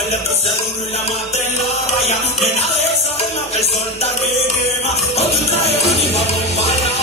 verle procedimiento y la mate en la raya. Que nadie sabe más que el sol quema. Con traje único,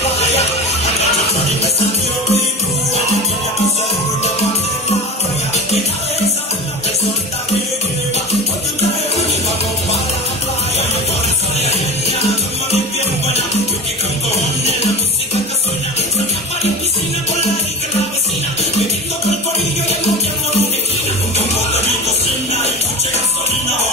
playa. Acá no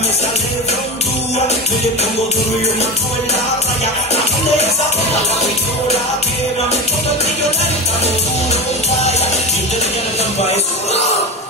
me sale frontúa, yo le pongo duro y yo marco en la raya. La gente esa bola, la pistola quema. Me pongo el brillo lento, no duro, vaya. Y ustedes ya no están pa'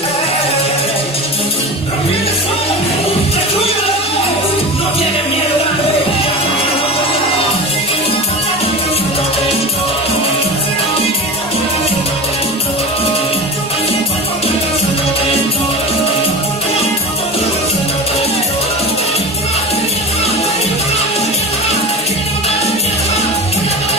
Hey!